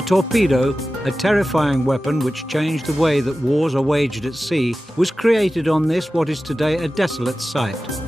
The torpedo, a terrifying weapon which changed the way that wars are waged at sea, was created on this what is today a desolate site.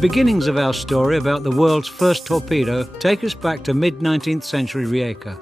Beginnings of our story about the world's first torpedo take us back to mid 19th century Rijeka.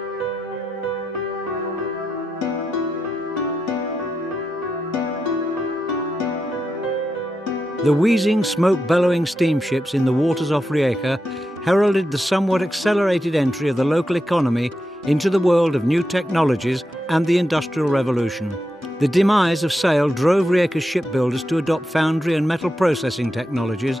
The wheezing, smoke bellowing steamships in the waters off Rijeka heralded the somewhat accelerated entry of the local economy into the world of new technologies and the Industrial Revolution. The demise of sail drove Rijeka's shipbuilders to adopt foundry and metal processing technologies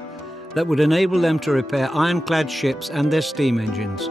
that would enable them to repair ironclad ships and their steam engines.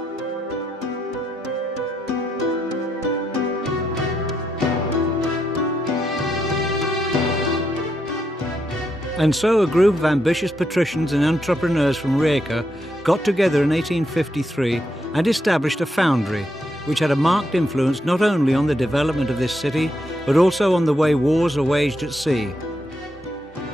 And so a group of ambitious patricians and entrepreneurs from Rijeka got together in 1853 and established a foundry which had a marked influence not only on the development of this city, but also on the way wars are waged at sea.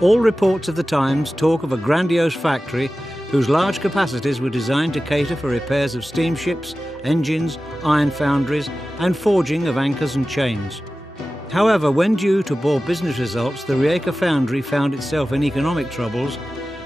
All reports of the times talk of a grandiose factory whose large capacities were designed to cater for repairs of steamships, engines, iron foundries, and forging of anchors and chains. However, when due to poor business results, the Rijeka foundry found itself in economic troubles,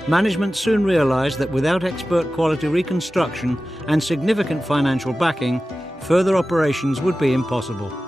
management soon realised that without expert quality reconstruction and significant financial backing, further operations would be impossible.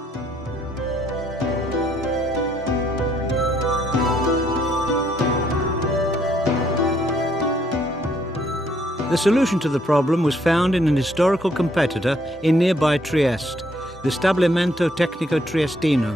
The solution to the problem was found in an historical competitor in nearby Trieste, the Stabilimento Tecnico Triestino,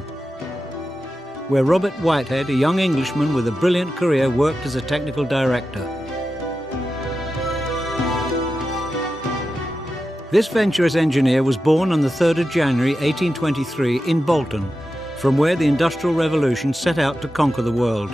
where Robert Whitehead, a young Englishman with a brilliant career, worked as a technical director. This venturous engineer was born on the 3rd of January 1823 in Bolton, from where the Industrial Revolution set out to conquer the world.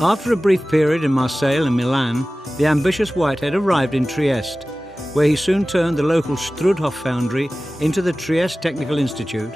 After a brief period in Marseille and Milan, the ambitious Whitehead arrived in Trieste, where he soon turned the local Strudthoff foundry into the Trieste Technical Institute,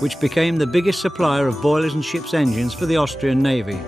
which became the biggest supplier of boilers and ship's engines for the Austrian Navy.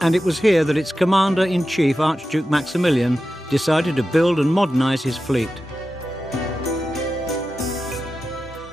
and it was here that its commander in chief, Archduke Maximilian, decided to build and modernise his fleet.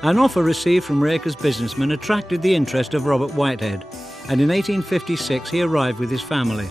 An offer received from Rijeka's businessmen attracted the interest of Robert Whitehead, and in 1856 he arrived with his family.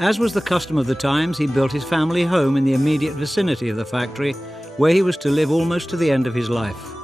As was the custom of the times, he built his family home in the immediate vicinity of the factory, where he was to live almost to the end of his life.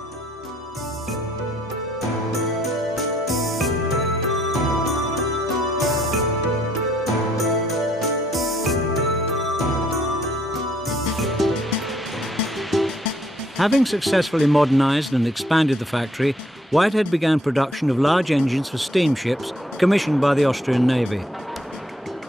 Having successfully modernised and expanded the factory, Whitehead began production of large engines for steamships commissioned by the Austrian Navy.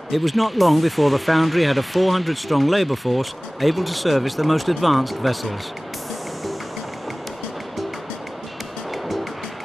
It was not long before the foundry had a 400 strong labour force able to service the most advanced vessels.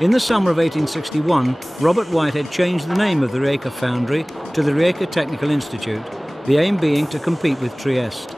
In the summer of 1861, Robert Whitehead changed the name of the Rijeka foundry to the Rijeka Technical Institute, the aim being to compete with Trieste.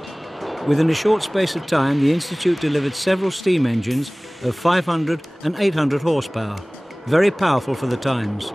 Within a short space of time, the Institute delivered several steam engines of 500 and 800 horsepower, very powerful for the times.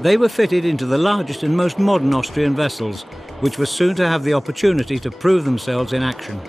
They were fitted into the largest and most modern Austrian vessels, which were soon to have the opportunity to prove themselves in action.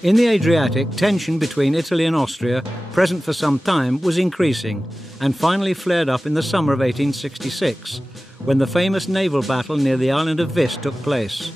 In the Adriatic, tension between Italy and Austria, present for some time, was increasing and finally flared up in the summer of 1866, when the famous naval battle near the island of Vis took place.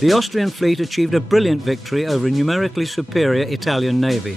The Austrian fleet achieved a brilliant victory over a numerically superior Italian navy.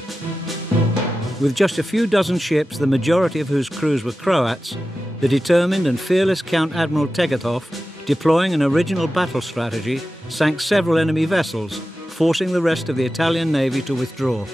With just a few dozen ships, the majority of whose crews were Croats, the determined and fearless Count Admiral Tegethoff deploying an original battle strategy, sank several enemy vessels, forcing the rest of the Italian navy to withdraw.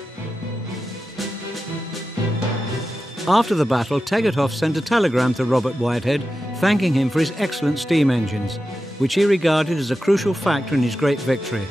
After the battle, Tegethoff sent a telegram to Robert Whitehead thanking him for his excellent steam engines, which he regarded as a crucial factor in his great victory.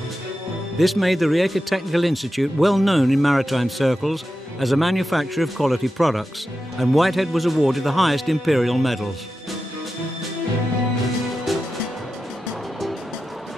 This made the Rijeka Technical Institute well known in maritime circles as a manufacturer of quality products, and Whitehead was awarded the highest imperial medals.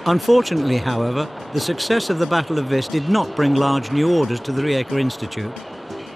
Unfortunately, however, the success of the Battle of Vis did not bring large new orders to the Rijeka Institute.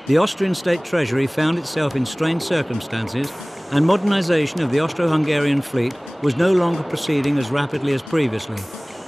The Austrian state treasury found itself in strained circumstances and modernization of the Austro-Hungarian fleet was no longer proceeding as rapidly as previously.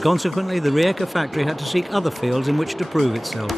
Consequently, the Rijeka factory had to seek other fields in which to prove itself.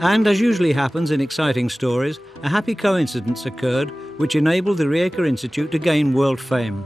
And as usually happens in exciting stories, a happy coincidence occurred which enabled the Rijeka Institute to gain world fame.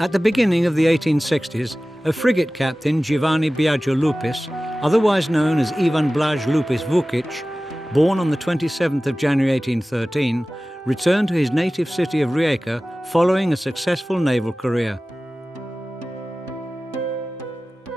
At the beginning of the 1860s, a frigate captain, Giovanni Biagio Lupis, otherwise known as Ivan Blaž Lupis Vukic, born on the 27th of January 1813, returned to his native city of Rijeka following a successful naval career.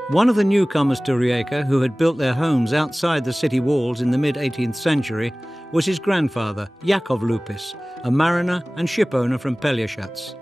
One of the newcomers to Rijeka who had built their homes outside the city walls in the mid-18th century was his grandfather, Yakov Lupis, a mariner and shipowner from Pelješac.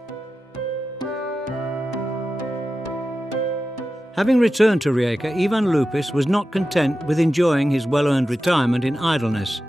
Having returned to Rijeka, Ivan Lupis was not content with enjoying his well-earned retirement in idleness,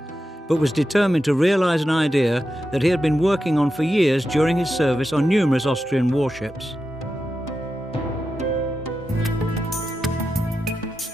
but was determined to realise an idea that he had been working on for years during his service on numerous Austrian warships.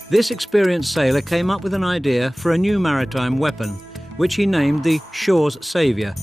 This experienced sailor came up with an idea for a new maritime weapon, which he named the Shore's Saviour.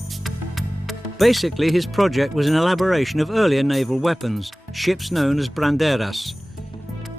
Basically, his project was an elaboration of earlier naval weapons, ships known as branderas,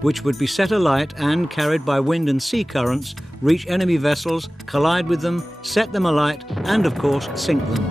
which would be set alight and, carried by wind and sea currents, reach enemy vessels, collide with them, set them alight, and of course sink them.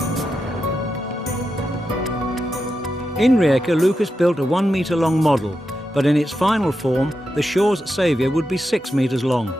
In Rijeka, Lupis built a one metre long model, but in its final form, the Shore's Saviour would be six metres long.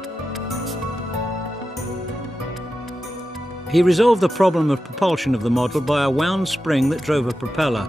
He resolved the problem of propulsion of the model by a wound spring that drove a propeller.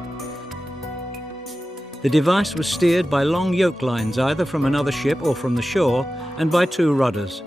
The device was steered by long yoke lines either from another ship or from the shore and by two rudders.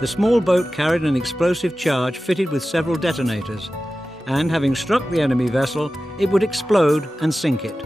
The small boat carried an explosive charge fitted with several detonators, and having struck the enemy vessel, it would explode and sink it.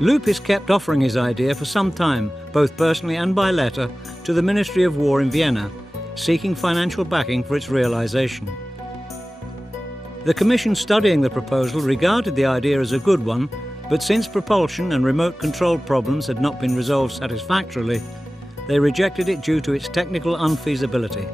Lupis kept offering his idea for some time, both personally and by letter, to the Ministry of War in Vienna, seeking financial backing for its realization. The Commission studying the proposal regarded the idea as a good one, but since propulsion and remote control problems had not been resolved satisfactorily, they rejected it due to its technical unfeasibility.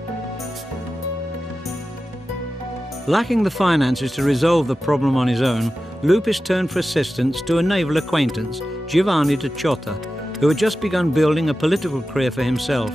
Lacking the finances to resolve the problem on his own, Lupis turned for assistance to a naval acquaintance, Giovanni de Ciotta, who had just begun building a political career for himself.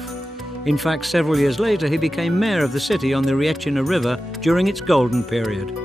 In fact, several years later, he became mayor of the city on the Rječina River during its golden period.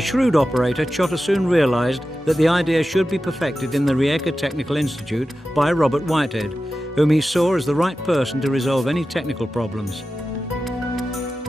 A shrewd operator, Ciotta soon realised that the idea should be perfected in the Rijeka Technical Institute by Robert Whitehead, whom he saw as the right person to resolve any technical problems.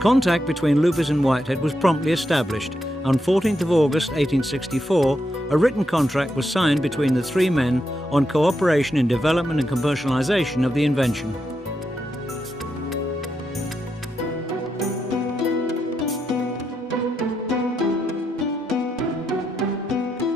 Contact between Lupis and Whitehead was promptly established. On 14th of August 1864, a written contract was signed between the three men on cooperation in development and commercialisation of the invention.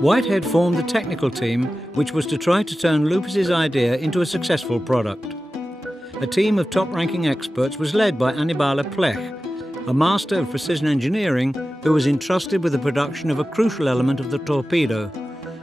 Whitehead formed the technical team which was to try to turn Lupis's idea into a successful product. A team of top-ranking experts was led by Annibale Plech, a master of precision engineering who was entrusted with the production of a crucial element of the torpedo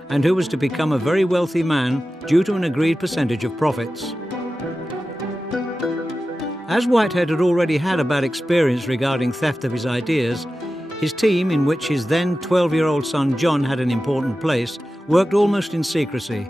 and who was to become a very wealthy man due to an agreed percentage of profits. As Whitehead had already had a bad experience regarding theft of his ideas, his team, in which his then 12 year old son John had an important place, worked almost in secrecy.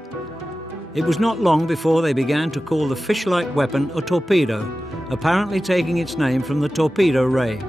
It was not long before they began to call the fish like weapon a torpedo, apparently taking its name from the torpedo ray.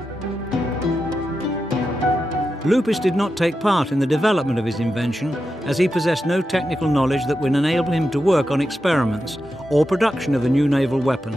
Lupis did not take part in the development of his invention as he possessed no technical knowledge that would enable him to work on experiments or production of the new naval weapon.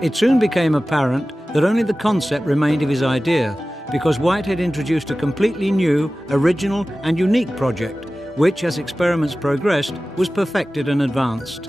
It soon became apparent that only the concept remained of his idea because Whitehead introduced a completely new, original and unique project which, as experiments progressed, was perfected and advanced.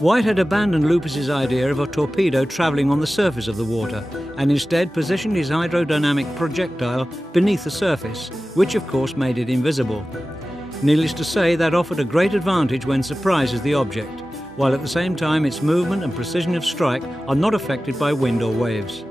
Whitehead abandoned Lupis's idea of a torpedo travelling on the surface of the water and instead positioned his hydrodynamic projectile beneath the surface, which of course made it invisible. Needless to say, that offered a great advantage when surprised as the object, while at the same time its movement and precision of strike are not affected by wind or waves.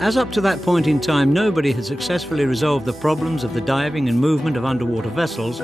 As up to that point in time nobody had successfully resolved the problems of the diving and movement of underwater vessels,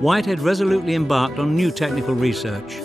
Whitehead resolutely embarked on new technical research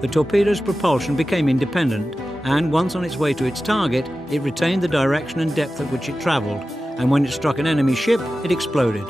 the torpedo's propulsion became independent, and once on its way to its target, it retained the direction and depth at which it travelled, and when it struck an enemy ship, it exploded.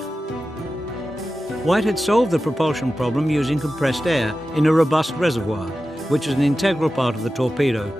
Whitehead solved the propulsion problem using compressed air in a robust reservoir, which is an integral part of the torpedo.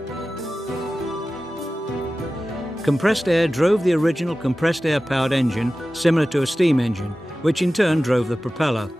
Compressed air drove the original compressed air powered engine, similar to a steam engine, which in turn drove the propeller.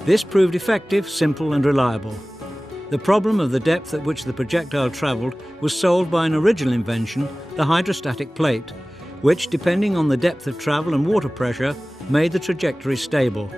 This proved effective, simple, and reliable. The problem of the depth at which the projectile travelled was solved by an original invention, the hydrostatic plate, which, depending on the depth of travel and water pressure, made the trajectory stable.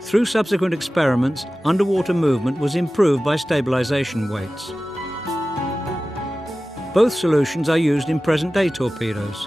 Through subsequent experiments, underwater movement was improved by stabilisation weights. Both solutions are used in present-day torpedoes.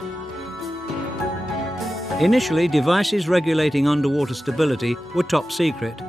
Initially, devices regulating underwater stability were top secret,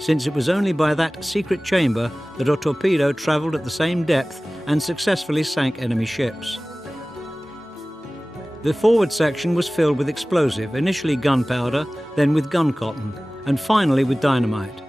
since it was only by that secret chamber that a torpedo travelled at the same depth and successfully sank enemy ships. The forward section was filled with explosive, initially gunpowder, then with gun cotton, and finally with dynamite.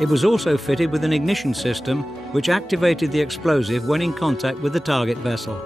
It was also fitted with an ignition system which activated the explosive when in contact with the target vessel.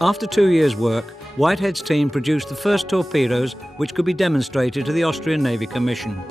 After two years' work, Whitehead's team produced the first torpedoes which could be demonstrated to the Austrian Navy Commission.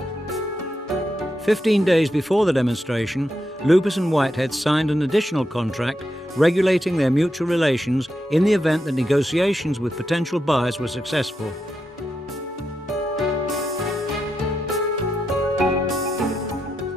Fifteen days before the demonstration, Lupis and Whitehead signed an additional contract regulating their mutual relations in the event that negotiations with potential buyers were successful.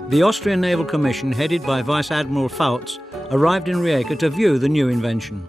The Austrian Naval Commission, headed by Vice Admiral Fouts, arrived in Rijeka to view the new invention.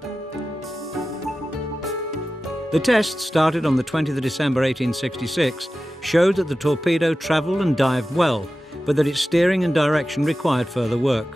The tests, started on the 20th of December 1866, showed that the torpedo travelled and dived well, but that its steering and direction required further work.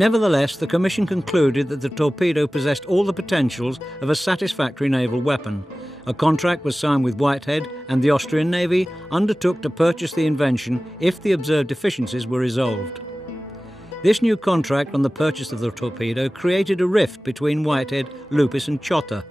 Nevertheless, the Commission concluded that the torpedo possessed all the potentials of a satisfactory naval weapon. A contract was signed with Whitehead, and the Austrian Navy undertook to purchase the invention if the observed deficiencies were resolved. This new contract on the purchase of the torpedo created a rift between Whitehead, Lupis, and Ciotta.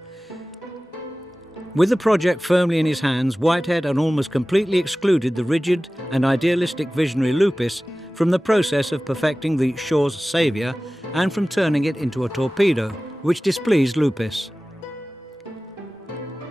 With the project firmly in his hands, Whitehead had almost completely excluded the rigid and idealistic visionary Lupis from the process of perfecting the Shore's Saviour and from turning it into a torpedo, which displeased Lupis.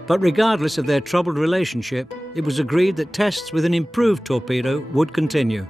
But regardless of their troubled relationship, it was agreed that tests with an improved torpedo would continue.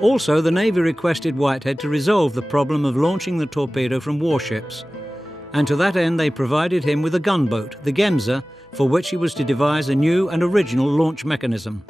Also, the Navy requested Whitehead to resolve the problem of launching the torpedo from warships, and to that end they provided him with a gunboat, the Gemser, for which he was to devise a new and original launch mechanism.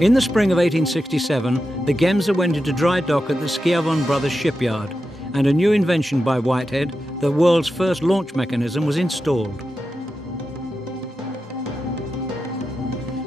In the spring of 1867, the Gemser went into dry dock at the Schiavon Brothers shipyard, and a new invention by Whitehead, the world's first launch mechanism, was installed.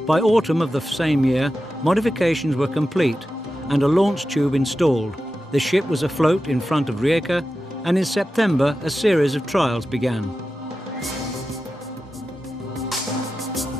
By autumn of the same year, modifications were complete and a launch tube installed. The ship was afloat in front of Rijeka, and in September a series of trials began.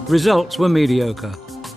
Results were mediocre.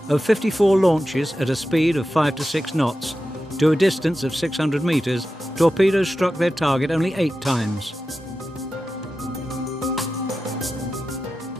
Of 54 launches at a speed of 5 to 6 knots, to a distance of 600 metres, torpedoes struck their target only eight times.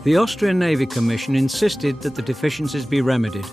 The Austrian Navy Commission insisted that the deficiencies be remedied,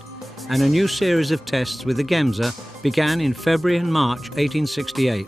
and a new series of tests with the Gemser began in February and March 1868.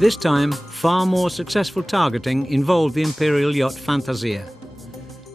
This time, far more successful targeting involved the Imperial yacht Fantasia.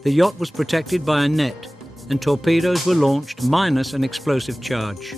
The yacht was protected by a net, and torpedoes were launched minus an explosive charge.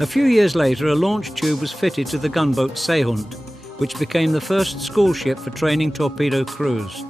A few years later, a launch tube was fitted to the gunboat Seehund, which became the first school ship for training torpedo crews.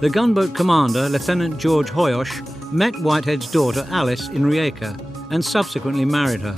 The gunboat commander, Lieutenant George Hoyos, met Whitehead's daughter Alice in Rijeka and subsequently married her.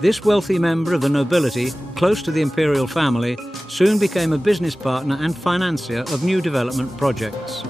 This wealthy member of the nobility, close to the imperial family, soon became a business partner and financier of new development projects.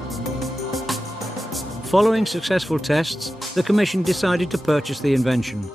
Following successful tests, the Commission decided to purchase the invention.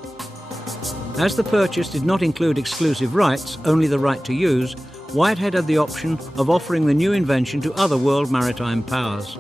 As the purchase did not include exclusive rights, only the right to use, Whitehead had the option of offering the new invention to other world maritime powers.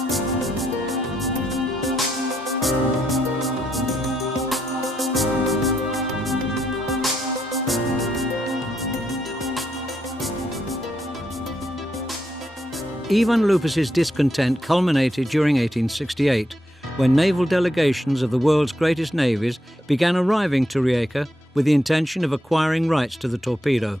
Ivan Lupis's discontent culminated during 1868 when naval delegations of the world's greatest navies began arriving to Rijeka with the intention of acquiring rights to the torpedo.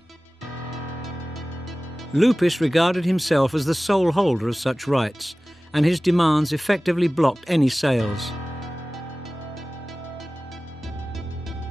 Lupis regarded himself as the sole holder of such rights, and his demands effectively blocked any sales.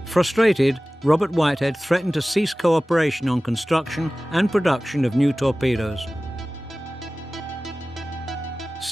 Frustrated, Robert Whitehead threatened to cease cooperation on construction and production of new torpedoes.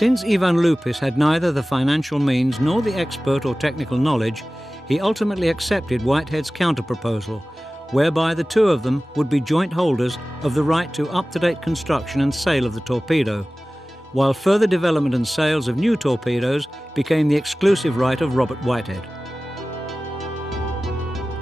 Since Ivan Lupis had neither the financial means nor the expert or technical knowledge, he ultimately accepted Whitehead's counterproposal, whereby the two of them would be joint holders of the right to up-to-date construction and sale of the torpedo, while further development and sales of new torpedoes became the exclusive right of Robert Whitehead.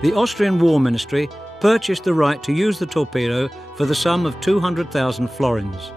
The Austrian War Ministry purchased the right to use the torpedo for the sum of 200,000 florins.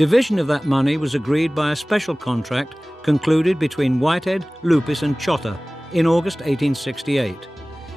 Division of that money was agreed by a special contract concluded between Whitehead, Lupis and Ciotta in August 1868,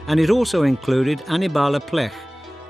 and it also included Annibale Plech,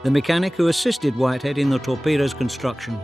the mechanic who assisted Whitehead in the torpedo's construction.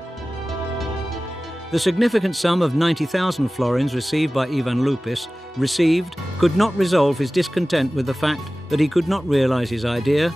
The significant sum of 90,000 florins received by Ivan Lupis received could not resolve his discontent with the fact that he could not realise his idea,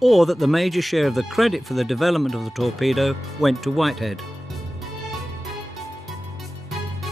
or that the major share of the credit for the development of the torpedo went to Whitehead.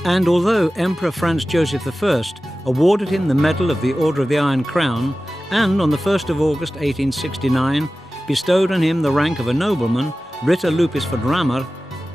And although Emperor Franz Joseph I awarded him the Medal of the Order of the Iron Crown and on the 1st of August 1869 bestowed on him the rank of a nobleman, Ritter Lupis von Rammer,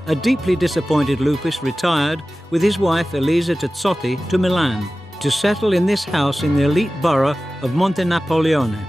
a deeply disappointed Lupis retired with his wife Elisa Tezzotti to Milan to settle in this house in the elite borough of Monte Napoleone.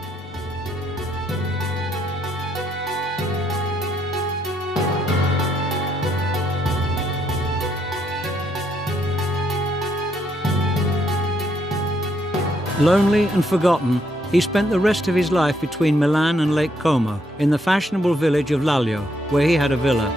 Lonely and forgotten, he spent the rest of his life between Milan and Lake Como in the fashionable village of Lallio, where he had a villa.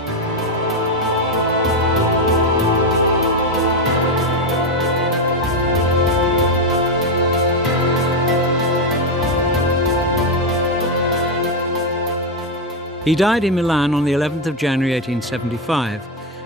He died in Milan on the 11th of January 1875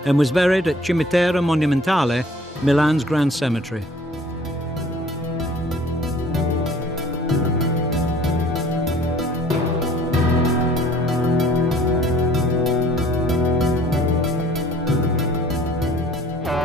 and was buried at Cimitero Monumentale, Milan's Grand Cemetery.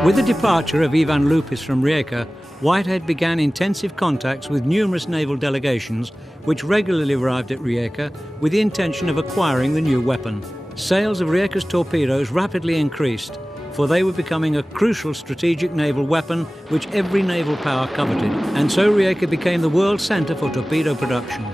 With the departure of Ivan Lupis from Rijeka, Whitehead began intensive contacts with numerous naval delegations which regularly arrived at Rijeka with the intention of acquiring the new weapon. Sales of Rijeka's torpedoes rapidly increased, for they were becoming a crucial strategic naval weapon which every naval power coveted, and so Rijeka became the world centre for torpedo production.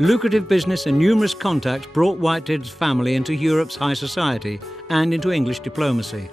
Lucrative business and numerous contacts brought Whitehead's family into Europe's high society and into English diplomacy.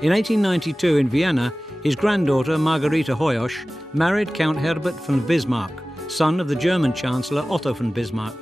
In 1892 in Vienna, his granddaughter Margarita Hoyos married Count Herbert von Bismarck, son of the German Chancellor Otto von Bismarck.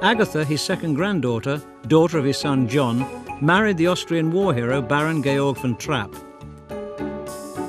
Agatha, his second granddaughter, daughter of his son John, married the Austrian war hero Baron Georg von Trapp.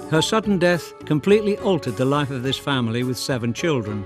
Her sudden death completely altered the life of this family with seven children,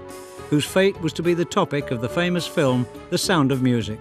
whose fate was to be the topic of the famous film The Sound of Music.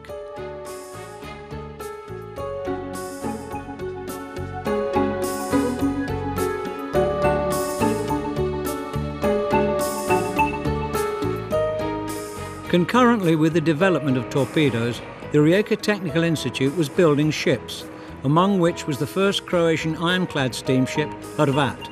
Concurrently with the development of torpedoes, the Rijeka Technical Institute was building ships, among which was the first Croatian ironclad steamship Hrvat,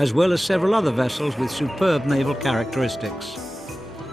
as well as several other vessels with superb naval characteristics.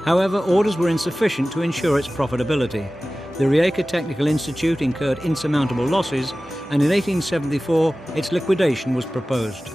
However, orders were insufficient to ensure its profitability. The Rijeka Technical Institute incurred insurmountable losses, and in 1874 its liquidation was proposed.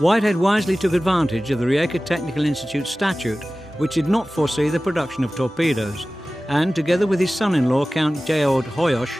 Whitehead wisely took advantage of the Rijeka Technical Institute statute which did not foresee the production of torpedoes, and together with his son-in-law Count Georg Hoyos,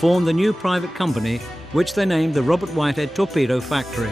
formed the new private company which they named the Robert Whitehead Torpedo Factory.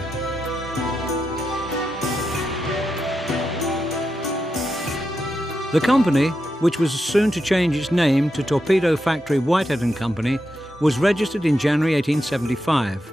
The company, which was soon to change its name to Torpedo Factory Whitehead and Company, was registered in January 1875.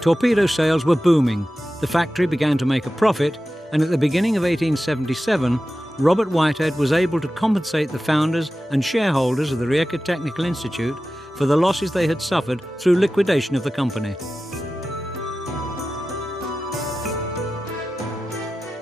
Torpedo sales were booming. The factory began to make a profit and at the beginning of 1877, Robert Whitehead was able to compensate the founders and shareholders of the Rijeka Technical Institute for the losses they had suffered through liquidation of the company.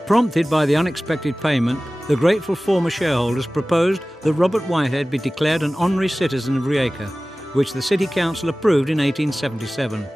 Prompted by the unexpected payment, the grateful former shareholders proposed that Robert Whitehead be declared an honorary citizen of Rijeka, which the City Council approved in 1877.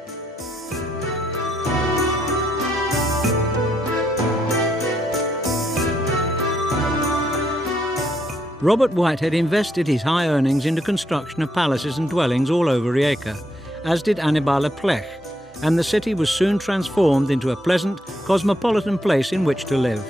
Robert Whitehead invested his high earnings into construction of palaces and dwellings all over Rijeka, as did Annibale Plech, and the city was soon transformed into a pleasant, cosmopolitan place in which to live.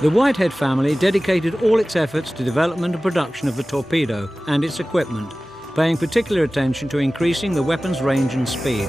The Whitehead family dedicated all its efforts to development and production of the torpedo and its equipment, paying particular attention to increasing the weapon's range and speed.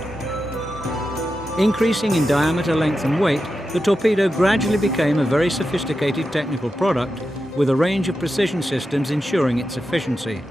Increasing in diameter, length and weight, the torpedo gradually became a very sophisticated technical product with a range of precision systems ensuring its efficiency.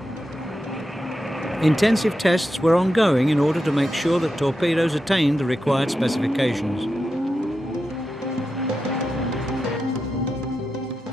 Intensive tests were ongoing in order to make sure that torpedoes attained the required specifications.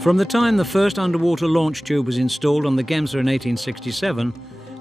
From the time the first underwater launch tube was installed on the Gemser in 1867,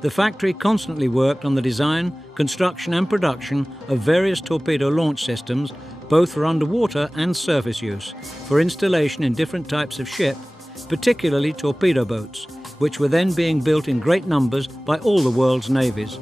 the factory constantly worked on the design, construction and production of various torpedo launch systems, both for underwater and surface use, for installation in different types of ship, particularly torpedo boats, which were then being built in great numbers by all the world's navies.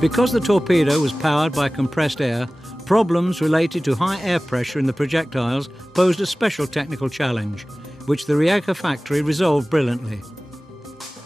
Because the torpedo was powered by compressed air, Problems related to high air pressure in the projectiles posed a special technical challenge, which the Rijeka factory resolved brilliantly.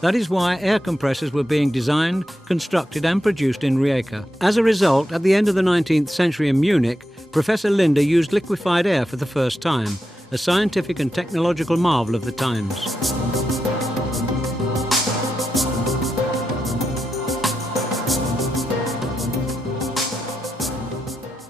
That is why air compressors were being designed, constructed and produced in Rijeka. As a result, at the end of the 19th century in Munich, Professor Linde used liquefied air for the first time, a scientific and technological marvel of the times.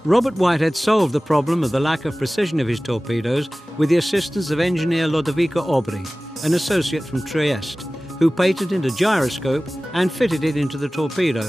Robert Whitehead solved the problem of the lack of precision of his torpedoes with the assistance of engineer Lodovico Obry, an associate from Trieste, who patented a gyroscope and fitted it into the torpedo.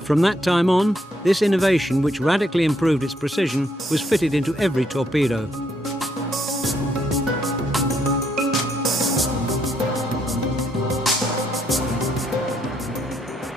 From that time on, this innovation, which radically improved its precision, was fitted into every torpedo.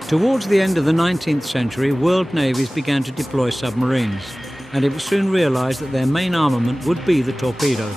Towards the end of the 19th century, world navies began to deploy submarines, and it was soon realised that their main armament would be the torpedo.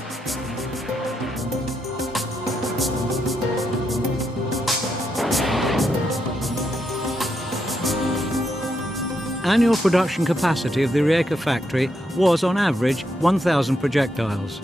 Annual production capacity of the Rijeka factory was on average 1,000 projectiles.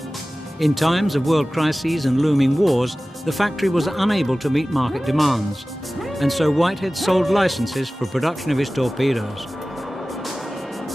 In times of world crises and looming wars, the factory was unable to meet market demands, and so Whitehead sold licenses for production of his torpedoes.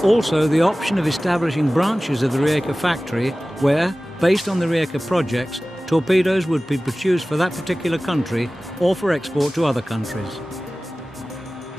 Also, the option of establishing branches of the Rijeka factory where, based on the Rijeka projects, torpedoes would be produced for that particular country or for export to other countries.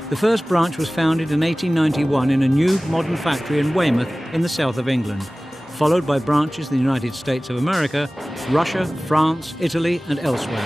The first branch was founded in 1891 in a new modern factory in Weymouth in the south of England, followed by branches in the United States of America, Russia, France, Italy and elsewhere.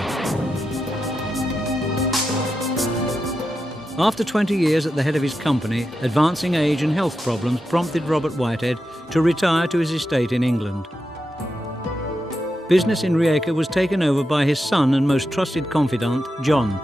After 20 years at the head of his company, advancing age and health problems prompted Robert Whitehead to retire to his estate in England. Business in Rijeka was taken over by his son and most trusted confidant, John,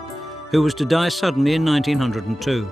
who was to die suddenly in 1902.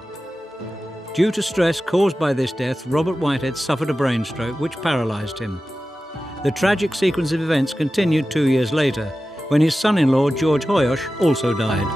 Due to stress caused by this death, Robert Whitehead suffered a brain stroke which paralysed him. The tragic sequence of events continued two years later, when his son-in-law George Hoyos, also died.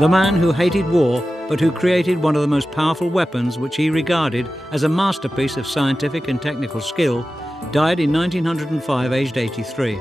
The man who hated war but who created one of the most powerful weapons which he regarded as a masterpiece of scientific and technical skill, died in 1905 aged 83.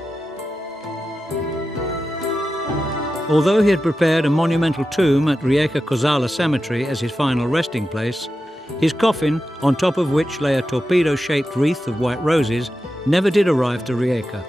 Although he had prepared a monumental tomb at Rijeka Kozala Cemetery as his final resting place, his coffin, on top of which lay a torpedo-shaped wreath of white roses, never did arrive to Rijeka.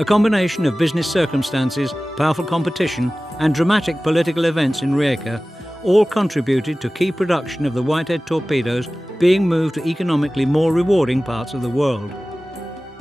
A combination of business circumstances, powerful competition and dramatic political events in Rijeka all contributed to key production of the Whitehead torpedoes being moved to economically more rewarding parts of the world.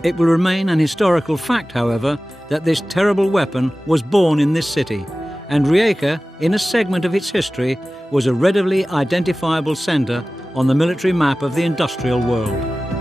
It will remain an historical fact, however, that this terrible weapon was born in this city, and Rijeka, in a segment of its history, was a readily identifiable centre on the military map of the industrial world.